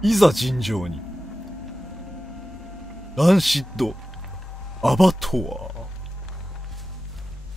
いざ尋常に。ランシッドアバト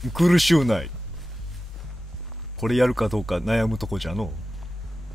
ア。苦しゅうない。これやるかどうか悩むとこじゃの。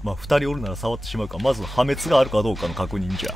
まあ二人おるなら触ってしまうか。まず破滅があるかどうかの確認じゃ。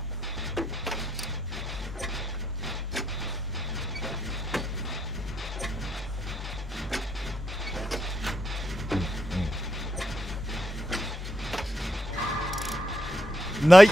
ない。う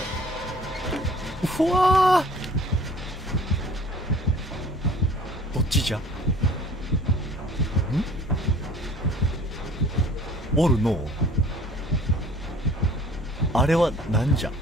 わー。どっちじゃ？ん？おるの？あれはなんじゃ？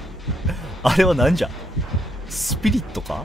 あれはなんじゃ？スピリットか？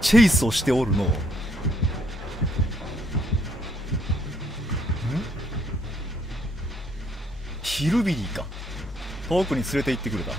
チェイスをしておるの？んヒルビリーか遠くに連れて行ってくれた。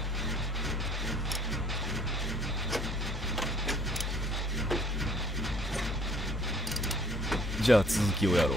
じゃあ続きをやろう。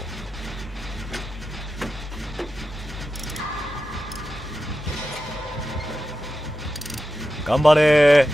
頑張れ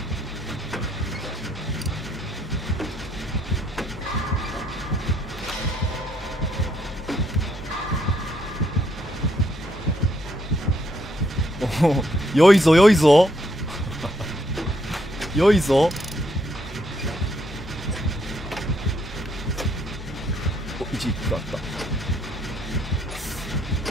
お良いぞ良いぞ。良 いぞ。お一撃があった。こ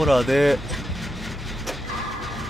こらで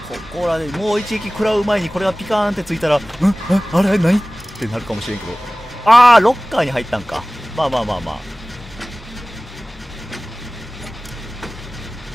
ここらでもう一撃食らう前にこれがピカーンってついたらうん？ああれ？何？ってなるかもしれんけど。ああロッカーに入ったんか。まあまあまあまあ。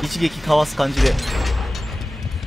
一撃かわす感じで。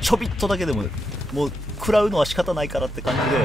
ちょびっとだけでももう食らうのは仕方ないからって感じで。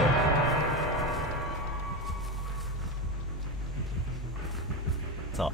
さあ。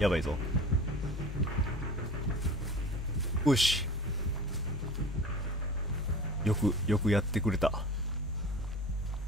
やばいぞ。よし。よくよくやってくれた。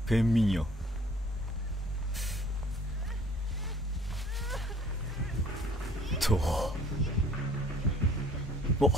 ペンミニオン。お。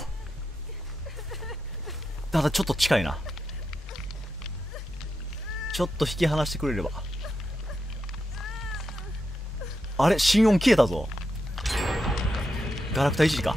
ただちょっと近いな。ちょっと引き離してくれれば。あれ心音消えたぞ。ガラクタ一時か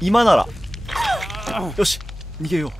今なら。よし逃げよう。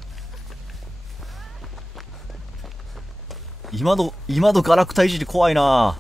今の今のガラクタいじり怖いな。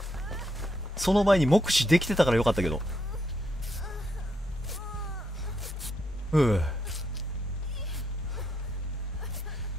その前に目視できてたからよかったけど。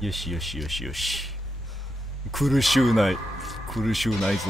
よしよしよしよし。苦しゅうない苦しゅうないぞ。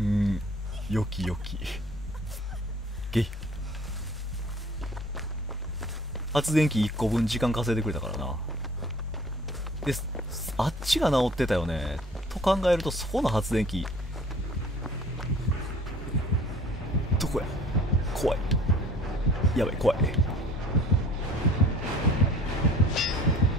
うんよきよき。ゲイ。発電機1個分時間稼いでくれたからな。であっちが治ってたよね。と考えるとそこの発電機やばい怖い。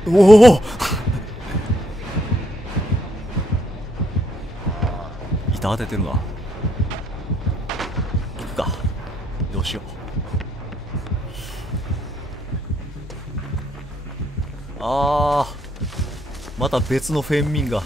おお。板当ててるな行くか。どうしよう。あー。また別のフェンミンが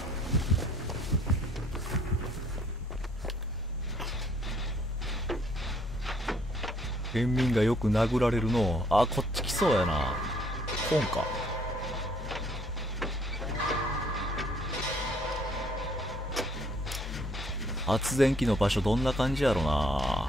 フェンミンがよく殴られるのあこっち来そうやな。本か。発電機の場所どんな感じやろな。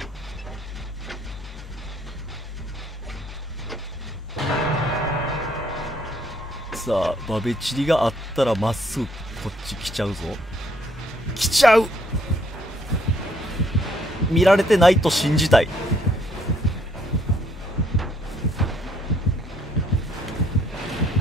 さあバベチリがあったらまっすぐこっち来ちゃうぞ。来ちゃう。見られてないと信じたい。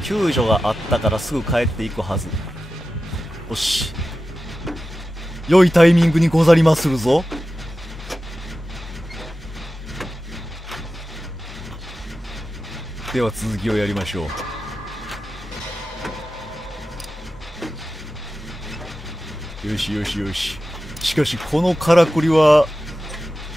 救助があったからすぐ帰っていくはず。よし。良いタイミングにござりまするぞ。では続きをやりましょう。よしよしよし。しかしこのからくりは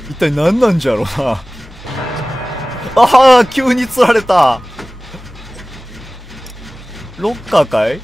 一体何なんじゃろうな。ああ急に釣られた。ロッカーかい？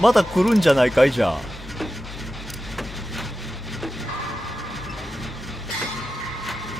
まだ来るんじゃないかいじゃあ。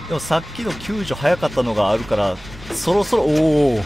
でもさっきの救助早かったのがあるからそろそろおお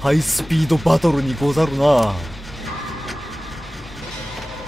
ハイスピードバトルにござるな。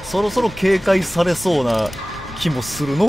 そろそろ警戒されそうな気もするの。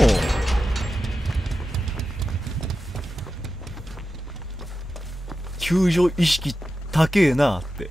救助意識高えなって。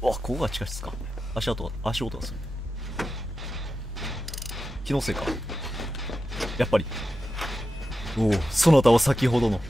わここが地下室か。足跡が足音がする。気のせいか。やっぱり。おおそなたは先ほどの。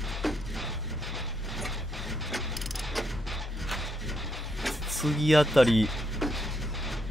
次あたり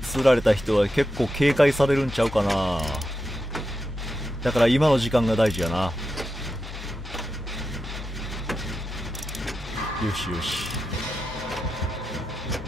釣られた人は結構警戒されるんちゃうかな。だから今の時間が大事やな。よしよし。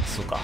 そうか。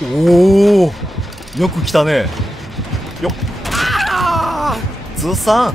おおよく来たね。よっ。ずさん。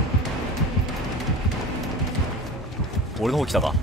俺の方来たか。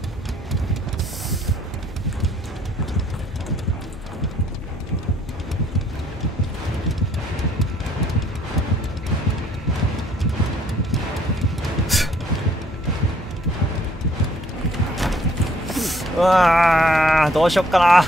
うわどうしよっかな。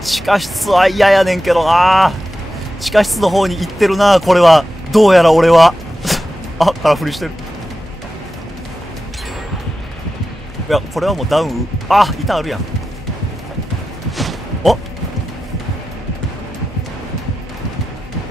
地下室は嫌やねんけどな。地下室の方に行ってるなこれは。どうやら俺は。あ空振りしてる。いやこれはもうダウン？あ板あるやん。あ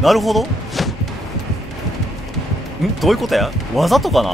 なるほど。ん？どういうことや？わざとかな？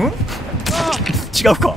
ん？違うか。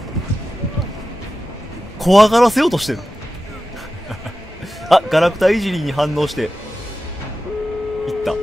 怖がらせようとしてる。あガラクタいじりに反応して。いった。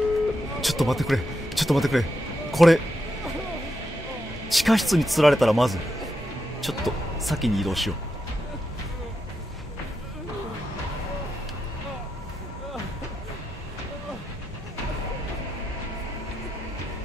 ちょっと待ってくれ。ちょっと待ってくれ。これ地下室に釣られたらまずちょっと先に移動しよう。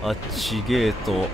あっちゲート。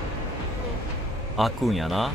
開くんやな。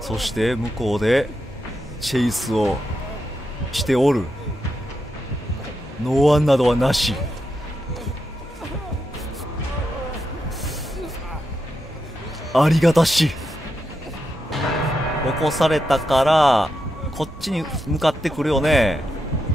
そして向こうでチェイスをしておる。ノーワンなどはなし。ありがたし。起こされたからこっちに向かってくるよね。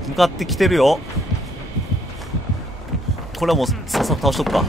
向かってきてるよ。これはもうさっさと倒しとくか。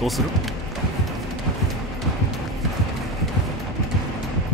どうする？こ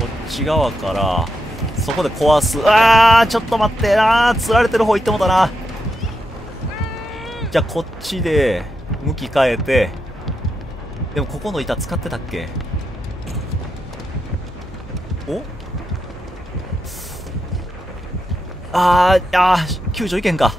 っち側からそこで壊す。あーちょっと待ってな。ー釣られてる方行ってもたな。じゃあこっちで向き変えて。でもここの板使ってたっけ？お？あーあー救助いけんか。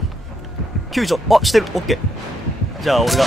救助。あしてる。オッケー。じゃあ俺が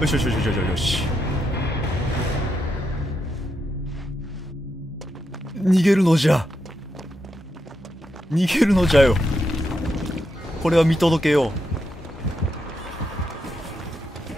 よしよしよしよしよし。逃げるのじゃ。逃げるのじゃよ。これは見届けよう。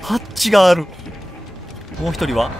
ハッチがある。もう一人は？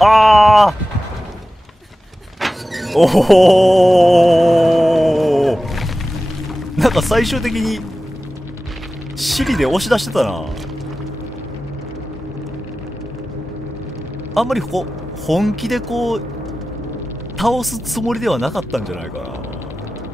ああおおなんか最終的に尻で押し出してたな。あんまりこう本気でこう倒すつもりではなかったんじゃないか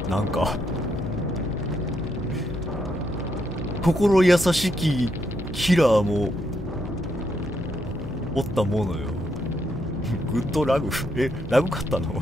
な。なんか 心優しきキラーもおったものよ。グッドラグ？えラグかったの？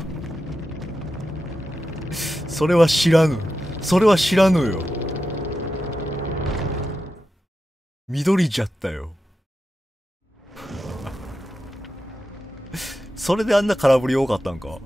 それは知らぬ。それは知らぬよ。緑じゃったよ。それであんな空振り多かったんか。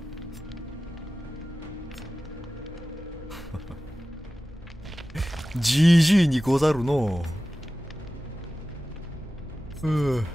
GG にござるの。うう。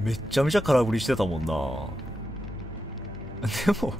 めっちゃめちゃ空振りしてたもんな。でも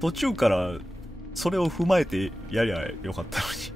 途中からそれを踏まえてやりゃよかったのに。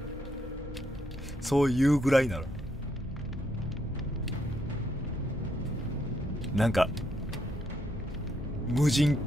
そういうぐらいなら。なんか無人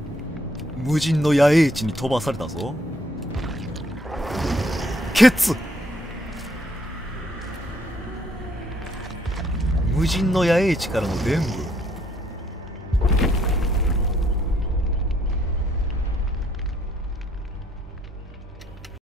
無人の野営地に飛ばされたぞ。ケツ。無人の野営地からの伝部。